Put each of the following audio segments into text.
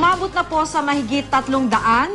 Umabot na po sa mahigit 300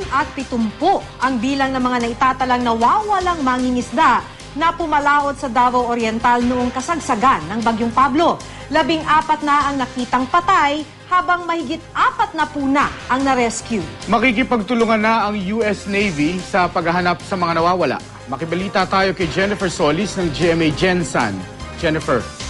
at 70 ang bilang ng mga naitatalang nawawalang mangingisda na pumalaot sa Davao Oriental noong kasagsagan ng Bagyong Pablo. Labing apat na ang nakitang patay habang mahigit apat na puna ang na-rescue. Makikipagtulungan na ang US Navy sa paghahanap sa mga nawawala. Makibalita tayo kay Jennifer Solis ng GMA Gensan. Jennifer.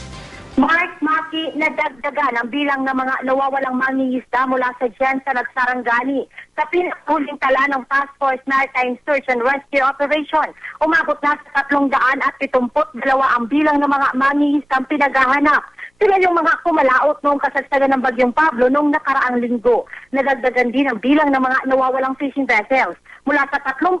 Mark Maki, nadagdagan ang bilang ng mga nawawalang mangingisda mula sa Jensa Nagsarangani sa pinakahuling tala ng Task Force Maritime Search and Rescue Operation. Umabot na sa 372 ang bilang ng mga mangingisdang pinaghahanap. Sila yung mga kumalaot noong kasagsagan ng Bagyong Pablo noong nakaraang linggo. Nadagdagan din ang bilang ng mga nawawalang fishing vessels. Mula sa 30,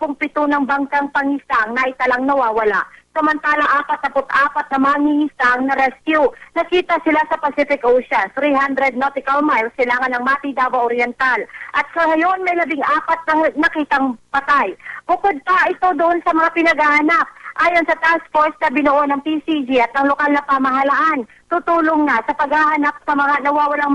47 ng bangkang pangisang na italang nawawala. Samantala, 44 na mangingisang na rescue. Nakita sila sa Pacific Ocean, 300 nautical miles silangan ng Mati, Davao Oriental. At sa ngayon, may labing apat na nakitang patay. Bukod pa ito doon sa mga pinaghahanap. Ayon sa task force na binuo ng PCG at ng lokal na pamahalaan, tutulong na sa paghahanap sa mga nawawalang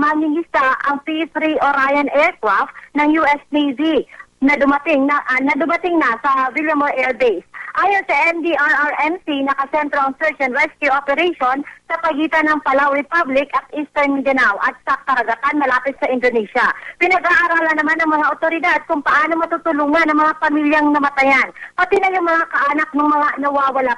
mangingisda ang P-3 Orion aircraft ng US Navy na dumating na, ah, na dumating na sa Villamor Air Base. Ayon sa MDRRMC, nakasentro ang search and rescue operation sa pagitan ng Palau Republic at Eastern Mindanao at sa karagatan malapit sa Indonesia. Pinag-aaralan naman ng mga otoridad kung paano matutulungan ang mga pamilyang namatayan, pati na yung mga kaanak ng mga nawawala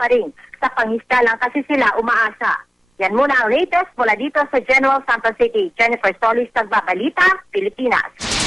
pa rin. Sa panghista lang kasi sila umaasa. Yan muna ang latest mula dito sa General Santa City. Jennifer Solis, Nagbabalita, Pilipinas.